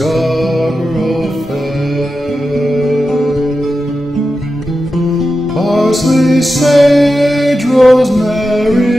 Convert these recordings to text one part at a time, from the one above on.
Scarborough Fair. Parsley, sage, rosemary.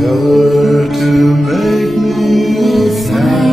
Tell her to make me sad.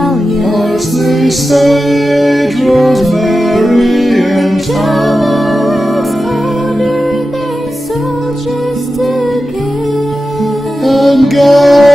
Hallelujah. As they stage Rosemary and towers their soldiers to kill. And God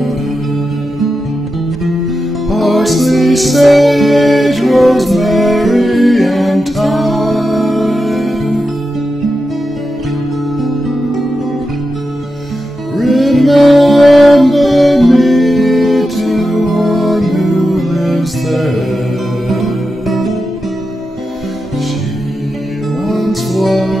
suor.